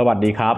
สวัสดีครับ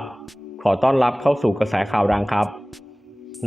ขอต้อนรับเข้าสู่กระแสข่าวดังครับ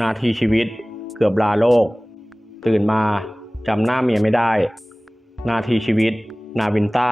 นาทีชีวิต เกือบลาโลก ตื่นมาจำหน้าเมียไม่ได้ นาทีชีวิต นาวินต้า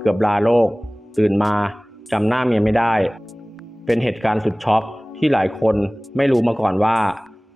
เกือบลาโลก ตื่นมาจำหน้าเมียไม่ได้ เป็นเหตุการณ์สุดช็อกที่หลายคนไม่รู้มาก่อนว่า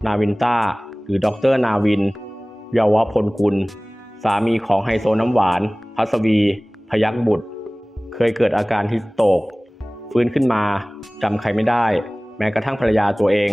นาวินต้า หรือดรนาวินเยาวพลกุล สามีของไฮโซน้ำหวาน พัสวี พยักบุตร เคยเกิดอาการฮิสโตก ฟื้นขึ้นมาจำใครไม่ได้ แม้กระทั่งภรรยาตัวเอง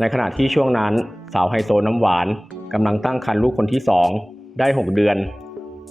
ในขณะที่ช่วงนั้นสาวไฮโซน้ำหวานกำลังตั้งครรภ์ลูกคนที่สองได้ 6 เดือน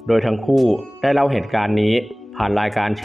โดยทั้งคู่ได้เล่าเหตุการณ์นี้ผ่านรายการแฉ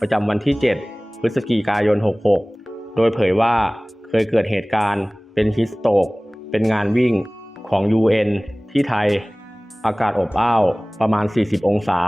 ประจำวันที่ 7 พฤศจิกายน 66 โดยเผยว่าเคยเกิดเหตุการณ์เป็นฮิสโตก เป็นงานวิ่งของ UN ที่ไทย อากาศอบอ้าว ประมาณ 40 องศา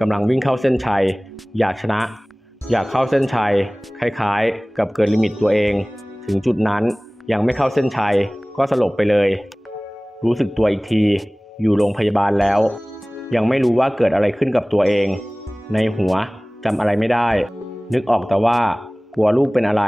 กำลังวิ่งเข้าเส้นชัย อยากชนะ อยากเข้าเส้นชัย คล้ายๆ กับเกินลิมิตตัวเอง ถึงจุดนั้นยังไม่เข้าเส้นชัยก็สลบไปเลย รู้สึกตัวอีกที อยู่โรงพยาบาลแล้ว ยังไม่รู้ว่าเกิดอะไรขึ้นกับตัวเอง ในหัวจำอะไรไม่ได้ นึกออกแต่ว่ากลัวลูกเป็นอะไร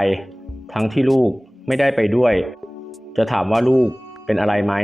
ทั้งที่ลูกไม่ได้ไปด้วย จะถามว่าลูกเป็นอะไรไหม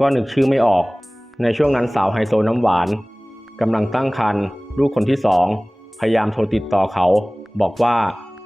ก็นึกชื่อไม่ออก ในช่วงนั้นสาวไฮโซน้ำหวานกำลังตั้งครรภ์ลูกคนที่สอง พยายามโทรติดต่อเขา บอกว่า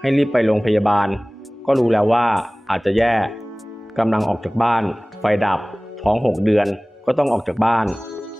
ให้รีบไปโรงพยาบาล ก็รู้แล้วว่าอาจจะแย่กำลังออกจากบ้าน ไฟดับ ท้องหกเดือน ก็ต้องออกจากบ้าน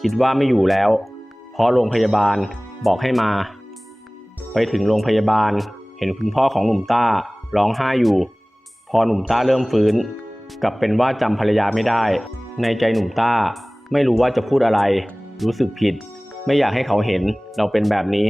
คิดว่าไม่อยู่แล้ว เพราะโรงพยาบาลบอกให้มา ไปถึงโรงพยาบาล เห็นคุณพ่อของหนุ่มต้าร้องไห้อยู่ พอหนุ่มต้าเริ่มฟื้น กลับเป็นว่าจำภรรยาไม่ได้ ในใจหนุ่มต้าไม่รู้ว่าจะพูดอะไร รู้สึกผิด ไม่อยากให้เขาเห็นเราเป็นแบบนี้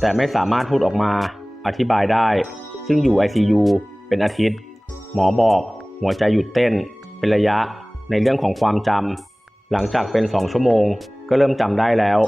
แต่ไม่สามารถพูดออกมาอธิบายได้ ซึ่งอยู่ ICU เป็นอาทิตย์ หมอบอก หัวใจหยุดเต้น เป็นระยะในเรื่องของความจำหลังจากเป็น 2 ชั่วโมง ก็เริ่มจำได้แล้ว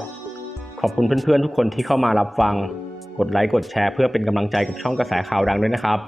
ขอบคุณเพื่อนๆ ทุกคนที่เข้ามารับฟัง กดไลค์กดแชร์เพื่อเป็นกำลังใจกับช่องกระแสข่าวดังด้วยนะครับ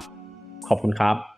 ขอบคุณครับ